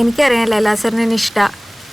എനിക്കറിയാം ലൈലാസറിനെ ഇഷ്ട.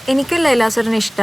എനിക്കും ലൈലാസറിനെ ഇഷ്ട.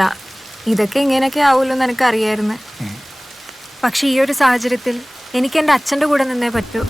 ഇതൊക്കെ ഇങ്ങനെയൊക്കെ ആവുമല്ലോ എന്ന് എനിക്കറിയായിരുന്നു. പക്ഷെ ഈ ഒരു സാഹചര്യത്തിൽ എനിക്ക് എന്റെ അച്ഛന്റെ കൂടെ നിന്നേ പറ്റൂ.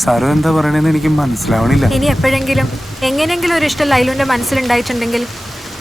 സാറ് എന്താ പറയണെന്ന് എനിക്ക് മനസ്സിലാവണില്ല. ഇനി എപ്പോഴെങ്കിലും എങ്ങനെയെങ്കിലും ഒരു ഇഷ്ടം ലൈലുവിന്റെ മനസ്സിലുണ്ടായിട്ടുണ്ടെങ്കിൽ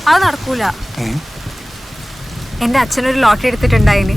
അത് നടക്കൂല. എന്റെ എന്റെ അച്ഛനൊരു ലോട്ടറി എടുത്തിട്ടുണ്ടായിനി.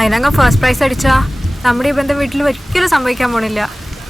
അതിനങ്ങ് ഫസ്റ്റ് പ്രൈസ് അടിച്ചാ നമ്മുടെ ഈ ബന്ധം വീട്ടിൽ ഒരിക്കലും സംഭവിക്കാൻ പോണില്ല.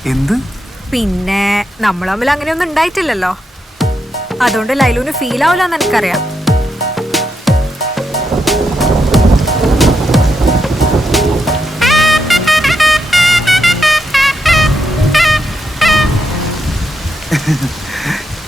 എന്ത്? പിന്നെ നമ്മൾ തമ്മിൽ അങ്ങനെയൊന്നും ഉണ്ടായിട്ടില്ലല്ലോ. അതുകൊണ്ട് ലൈലുവിന് ഫീൽ ആവില്ല എന്ന് എനിക്കറിയാം.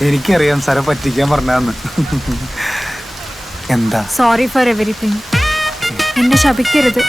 എനിക്കറിയാം സാറെ പറ്റിക്കാൻ പറഞ്ഞാന്ന്. എന്താ? സോറി ഫോർ എവറിത്തിങ് എന്നെ ശപിക്കരുത്.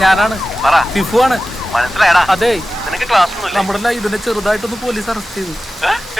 ഞാനാണ്. പറ. ടിഫു ആണ് മനസ്സിലായടാ. അതെ. നിനക്ക് ക്ലാസ് നമ്മുടെ ചെറുതായിട്ടൊന്ന് പോലീസ് അറസ്റ്റ് ചെയ്തു.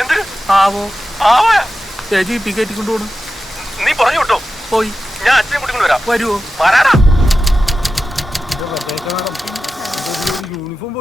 എന്തിന് ആവോ? ആവോ? ജി പി കയറ്റിക്കൊണ്ട് നീ പറഞ്ഞു വിട്ടോ? പോയി. ഞാൻ അച്ഛനെ കൂട്ടിക്കൊണ്ട് വരാം. വരുവോ? വരാടാ.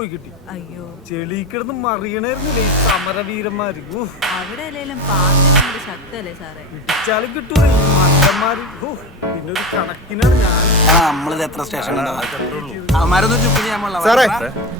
പോയി കിട്ടി. അയ്യോ. ചെളി കിടന്ന് മറിയണായിരുന്നില്ലേ ഈ സമരവീരന്മാര്? ഊഹ്, അവിടെ അല്ലെങ്കിലും പാർട്ടി നമ്മുടെ ശക്തല്ലേ സാറേ? ഇടിച്ചാലും കിട്ടൂല ഈ മണ്ടന്മാര്? ഊഹ്, പിന്നെ ഒരു കണക്കിനാണ് ഞാൻ. നമ്മളിത് എത്ര സ്റ്റേഷൻ അവന്മാരൊന്നും ചുപ്പിന് ഞാൻ സാറേ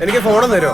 എനിക്ക് ഫോണൊന്ന് തരുമോ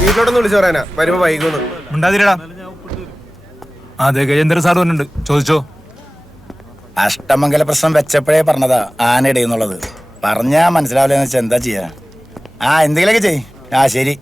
വീട്ടിലോട്ടൊന്ന് വിളിച്ചു പറയാനാ. വരുമ്പോ വൈകുന്നു. ഉണ്ടാതിരടാ അതെ ഗജേന്ദ്ര സാർ വന്നിട്ടുണ്ട്. ചോദിച്ചോ? അഷ്ടമംഗല പ്രശ്നം വെച്ചപ്പോഴേ പറഞ്ഞതാ ആനയിടയെന്നുള്ളത് പറഞ്ഞാ മനസ്സിലാവില്ലെന്ന് വെച്ചാൽ എന്താ ചെയ്യാ? ആ എന്തെങ്കിലുമൊക്കെ ചെയ് ആ ശരി.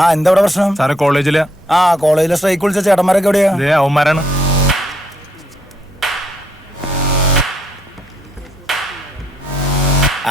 ആ എന്താ ഇവിടെ പ്രശ്നം? സാറെ കോളേജിൽ. ആ കോളേജിലെ സ്ട്രൈക്ക് വിളിച്ച ചേട്ടന്മാരൊക്കെ എവിടെയാ? അവന്മാരാണ്.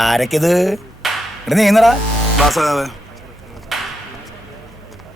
ആരൊക്കെ ഇത് ഇവിടെ നീങ്ങടാ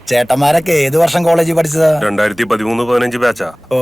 ചേട്ടന്മാരൊക്കെ ഏത് വർഷം കോളേജിൽ പഠിച്ചതാ? രണ്ടായിരത്തി പതിമൂന്ന് പതിനഞ്ച് ബാച്ചാ ഓ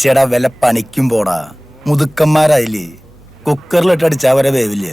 ചേടാ വില പണിക്കും പോടാ. മുതുക്കന്മാരായില്ലേ? കുക്കറിലിട്ട് അടിച്ചാ വരെ വേവില്ല?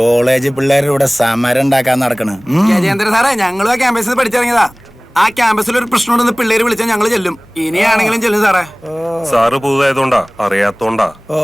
കോളേജ് പിള്ളേരുടെ സമരം ഉണ്ടാക്കാൻ നടക്കണ്. ഗജേന്ദ്ര സാറേ ഞങ്ങളും ആ ക്യാമ്പസിൽ പഠിച്ചിറങ്ങിയതാ. ആ ക്യാമ്പസിൽ ഒരു പ്രശ്നം ഉണ്ടെന്ന് പിള്ളേര് വിളിച്ചാൽ ഞങ്ങൾ ചെല്ലും. ഇനിയാണെങ്കിലും ചെല്ലും സാറേ. സാറ് പുതുതായതുകൊണ്ടാ അറിയാത്തോണ്ടാ. ഓ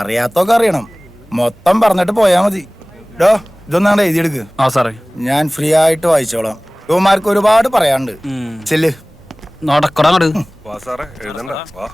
അറിയാത്തൊക്കെ അറിയണം. മൊത്തം പറഞ്ഞിട്ട് പോയാ മതി. ഡോ ഇതൊന്നാണ്ട് എഴുതിയെടുക്ക്. ആ സാറേ. ഞാൻ ഫ്രീ ആയിട്ട് വായിച്ചോളാം. യുവമാർക്ക് ഒരുപാട് പറയാണ്ട് ചെല്ല്. നടക്കടാ അങ്ങട്. വാ സാറേ എഴുതണ്ട. വാ.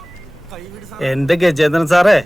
എന്റെ ഗജേന്ദ്രൻ സാറേ?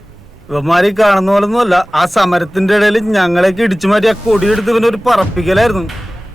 ഇവന്മാര് കാണുന്ന പോലൊന്നുമല്ല ആ സമരത്തിന്റെ ഇടയിൽ ഞങ്ങളെയൊക്കെ ഇടിച്ചു മാറ്റി ആ കൊടിയെടുത്ത് ഇവനെ ഒരു പറപ്പിക്കലായിരുന്നു.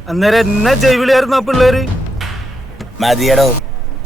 അന്നേരം എന്നെ ജൈവിളിയായിരുന്നു ആ പിള്ളേര്. മതിയടോ.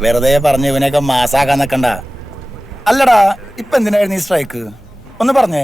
വെറുതെ പറഞ്ഞു ഇവനെയൊക്കെ മാസാക്കാൻ നിക്കണ്ട. അല്ലടാ ഇപ്പൊ എന്തിനായിരുന്നു ഈ സ്ട്രൈക്ക്? ഒന്ന് പറഞ്ഞേ.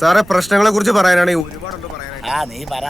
സാറേ പ്രശ്നങ്ങളെ കുറിച്ച് പറയാനാണെങ്കിൽ ആ നീ പറ.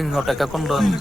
ഇങ്ങോട്ടൊക്കെ കൊണ്ടുവന്നു.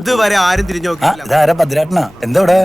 ഇതുവരെ ആരും തിരിഞ്ഞു നോക്കി ഇതാരാ ഭദ്രാട്ടനാ? എന്താ ഇവിടെ?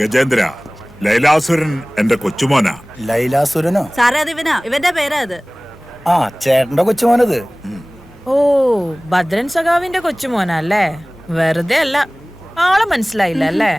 ഗജേന്ദ്ര ലൈലാസുരൻ എന്റെ കൊച്ചുമോനാ. ലൈലാസുരനോ? സാറേ അത് ഇവനാ. ഇവന്റെ പേരാ അത്. ആ ചേട്ടന്റെ കൊച്ചുമോനത്. ഓ ഭദ്രൻ സഖാവിന്റെ കൊച്ചുമോനല്ലേ? വെറുതെ അല്ല ആളെ മനസ്സിലായില്ല അല്ലേ?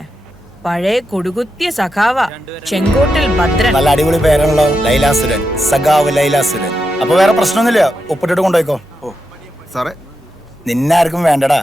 പഴയ കൊടുകുത്തിയ സഖാവ ചെങ്കോട്ടിൽ ഭദ്രൻ. നല്ല അടിപൊളി പേരാണല്ലോ ലൈലാസുരൻ സഖാവ് ലൈലാസുരൻ. അപ്പൊ വേറെ പ്രശ്നമൊന്നുമില്ല ഒപ്പിട്ടിട്ട് കൊണ്ടുപോയിക്കോ. സാറേ. നിന്നാർക്കും വേണ്ടടാ.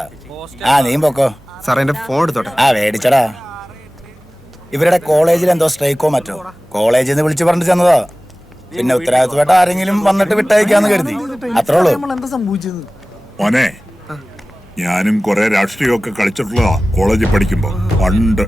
ആ നീ പൊക്കോ. സാറേ എന്റെ ഫോൺ എടുത്തോട്ടെ. ആ മേടിച്ചടാ. ഇവരുടെ കോളേജിൽ എന്തോ സ്ട്രൈക്കോ മറ്റോ? കോളേജിൽ നിന്ന് വിളിച്ചു പറഞ്ഞിട്ട് ചെന്നതാ. പിന്നെ ഉത്തരവാദിത്തപ്പെട്ട ആരെങ്കിലും വന്നിട്ട് വിട്ടയക്കാന്ന് കരുതി. അത്രേ ഉള്ളൂ. ഞാനും കുറെ രാഷ്ട്രീയമൊക്കെ കളിച്ചിട്ടുള്ളതാ കോളേജിൽ പഠിക്കുമ്പോ പണ്ട്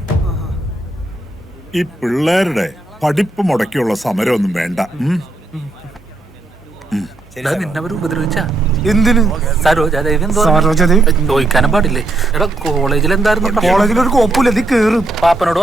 ഈ പിള്ളേരുടെ പഠിപ്പ് മുടക്കിയുള്ള സമരമൊന്നും വേണ്ട? എടാ, നിന്നെ അവർ ഉപദ്രവിച്ച? എന്തിന്? സരോജാദേവി എന്തോ സരോജാദേവി? ചോദിക്കാനും പാടില്ലേ? എടാ കോളേജിൽ എന്തായിരുന്നു? കോളേജിൽ ഒരു കോപ്പില്ല ഇത് കേറും. പാപ്പനോട്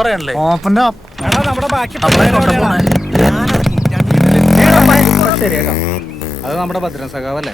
അത് നമ്മുടെ ഭദ്രൻ സഖാവല്ലേ?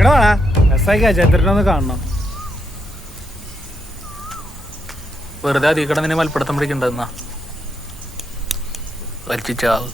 എടാ കാണണം. വെറുതെ അതി കിടന്നിനെ മൽപ്പിടുത്തം പിടിക്കണ്ടെന്നാ വലിച്ചാവ്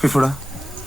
ഫിഫുട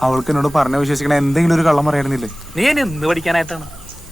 അവൾക്ക് എന്നോട് പറഞ്ഞ വിശ്വസിക്കണ എന്തെങ്കിലും ഒരു കള്ളം പറയായിരുന്നില്ലേ നീ എന്നെ എന്ത് പഠിക്കാനായിട്ടാണ്?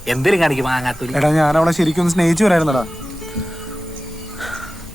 എന്തേലും കാണിക്കും വാങ്ങാത്തൊരു എടാ ഞാൻ അവളെ ശരിക്കും ഒന്ന് സ്നേഹിച്ചു വരായിരുന്നടാ.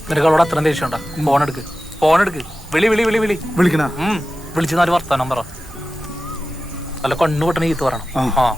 നിനക്ക് അവളോട് അത്രയും ദേഷ്യം ഉണ്ടാ? ഫോൺ എടുക്ക് ഫോൺ എടുക്ക്. വിളി വിളി വിളി വിളി. വിളിക്കണ? ഉം വിളിച്ചു നാല് വർത്താനം പറ. അല്ല കണ്ണു പൊട്ടണ ഈത്ത് പറയണം. ആ. ആ.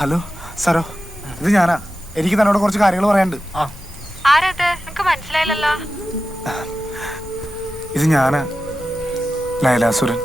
ഹലോ. സാറോ ഇത് ഞാനാ. എനിക്ക് തന്നോട് കുറച്ച് കാര്യങ്ങൾ പറയാനുണ്ട്. ആ. എനിക്ക് മനസ്സിലായില്ലല്ലോ. ഇത് ഞാനാ. ലൈലാസുരൻ.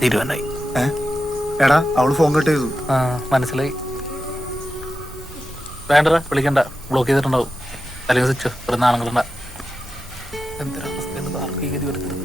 തിരുവനായി എടാ അവൾ ഫോൺ കട്ട് ചെയ്തു. മനസ്സിലായി. വേണ്ടടാ വിളിക്കണ്ട. ബ്ലോക്ക് ചെയ്തിട്ടുണ്ടാവും. അല്ലെങ്കിൽ സ്വിച്ച് വരുന്ന ആണുങ്ങളുണ്ട എന്തൊരവസ്ഥയാണ് ആർക്കും ഈ ഗതി വരുത്തുന്നത്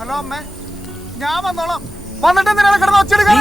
ഹലോ അമ്മേ ഞാൻ വന്നോളാം. വന്നിട്ട് എന്തിനാണ് കിടന്ന് ഒച്ചെടുക്കാൻ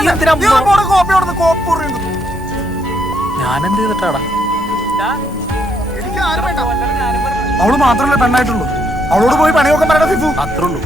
കോപ്പി കൊടുത്ത് കോപ്പി എന്ത് ചെയ്തിട്ടാടാ? എനിക്ക് ആരും വേണ്ട. അവൾ മാത്രല്ലേ പെണ്ണായിട്ടുള്ളൂ. അവളോട് പോയി പണി പണിയൊക്കെ പറയണ ഫിഫു. അത്രേ ഉള്ളൂ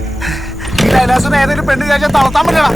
ഈ ലൈലാസുരൻ ഏതൊരു പെണ്ണ് കഴിച്ചാൽ തളർത്താൻ പറ്റണം?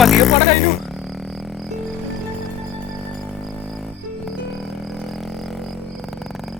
പതിയെ പാടെ കഴിഞ്ഞു.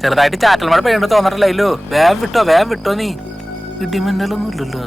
ചെറുതായിട്ട് ചാറ്റൽ മഴ പെയ്യണ്ട തോന്നിട്ടില്ലല്ലോ വേഗം വിട്ടോ വേഗം വിട്ടോ നീ. ഇടിമിന്നലൊന്നും ഇല്ലല്ലോ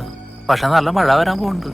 പക്ഷെ നല്ല മഴ വരാൻ പോകുന്നുണ്ട്.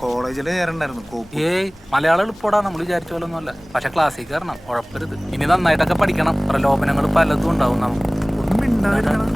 കോളേജിൽ കയറണ്ടായിരുന്നു ഏയ് മലയാളം എളുപ്പടാ നമ്മൾ വിചാരിച്ച പോലെ ഒന്നുമല്ല പക്ഷെ ക്ലാസ്സിൽ കയറണം ഉഴപ്പരുത്. ഇനി നന്നായിട്ടൊക്കെ പഠിക്കണം. പ്രലോഭനങ്ങൾ പലതും ഉണ്ടാവും നമുക്ക്. ഒന്നും മിണ്ടാതിരിക്കണം.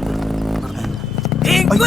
പറന്നുയർന്നൊരു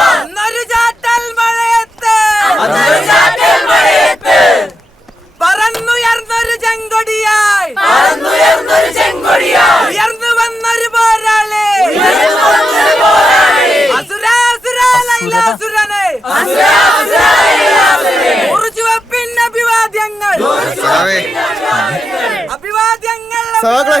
സഹാക്കളെ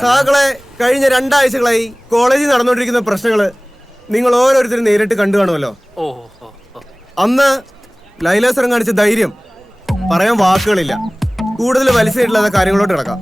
സഹാക്കളെ കഴിഞ്ഞ രണ്ടാഴ്ചകളായി കോളേജിൽ നടന്നുകൊണ്ടിരിക്കുന്ന പ്രശ്നങ്ങൾ നിങ്ങൾ ഓരോരുത്തരും നേരിട്ട് കണ്ടു കാണുമല്ലോ. അന്ന് ലൈല ഓ. അന്ന് ലൈലാസുരം കാണിച്ച ധൈര്യം പറയാൻ വാക്കുകളില്ല. കൂടുതൽ വലിച്ചിട്ടില്ലാത്ത കാര്യങ്ങളോട്ട് കിടക്കാം.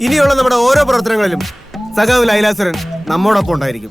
ഇനിയുള്ള നമ്മുടെ ഓരോ പ്രവർത്തനങ്ങളിലും സഖാവ് ലൈലാസുരൻ നമ്മോടൊപ്പം ഉണ്ടായിരിക്കും.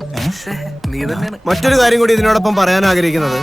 മറ്റൊരു കാര്യം കൂടി ഇതിനോടൊപ്പം പറയാൻ ആഗ്രഹിക്കുന്നത്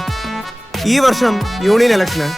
ഈ വർഷം യൂണിയൻ ഇലക്ഷന്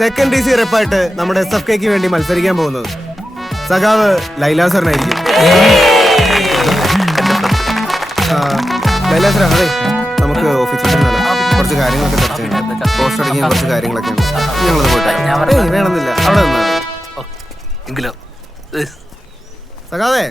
സെക്കൻഡ് ഡി സി റെപ്പായിട്ട് നമ്മുടെ എസ് എഫ് കെക്ക് വേണ്ടി മത്സരിക്കാൻ പോകുന്നത്. സഖാവ് ലൈലാസറിനായിരിക്കും ലൈലാ സാർ അതെ നമുക്ക് ഓഫീസിൽ? കുറച്ച് കാര്യങ്ങളൊക്കെ ചർച്ച ചെയ്യാം പോസ്റ്റ് അടങ്ങിയ കുറച്ച് കാര്യങ്ങളൊക്കെ ഉണ്ട്. ഞങ്ങളത് പോയിട്ട് ഏയ്, വേണമെന്നില്ല. അവിടെ നിന്നാ? മതി. എങ്കിലോ. സഖാവേ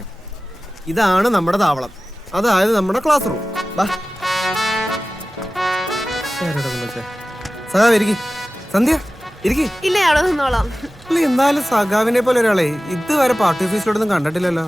ഇതാണ് നമ്മുടെ താവളം. അതായത് നമ്മുടെ ക്ലാസ് റൂം വാ. ആരോടാ കൊണ്ടുവച്ചേ? സഖാവ് ഇരിക്കി. സന്ധ്യ? ഇല്ല അവിടെ നിന്നോളാം. അല്ല എന്നാലും സഖാവിനെ പോലെ ഒരാളെ ഇതുവരെ പാർട്ടി ഓഫീസിലോട്ടൊന്നും കണ്ടിട്ടില്ലല്ലോ.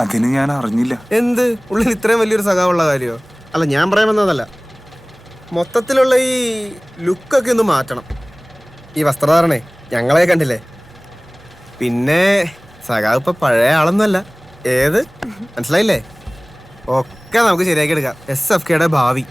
അതിന് ഞാൻ അറിഞ്ഞില്ല. എന്ത്? ഉള്ളിൽ ഇത്രയും വലിയൊരു സഖാവുള്ള കാര്യോ? അല്ല ഞാൻ പറയാൻ വന്നതല്ല. മൊത്തത്തിലുള്ള ഈ ലുക്കൊക്കെ ഒന്ന് മാറ്റണം. ഈ വസ്ത്രധാരണേ ഞങ്ങളെ കണ്ടില്ലേ? പിന്നെ സഖാവ് ഇപ്പൊ പഴയ ആളൊന്നുമല്ല. ഏത്? മനസ്സിലായില്ലേ? ഒക്കെ നമുക്ക് ശരിയാക്കി എടുക്കാം. എസ് എഫ് കെയുടെ ഭാവി.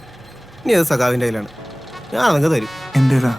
ഇനി അത് സഖാവിന്റെ കയ്യിലാണ്. ഞാൻ നിങ്ങൾക്ക് തരും. എന്റേതാ?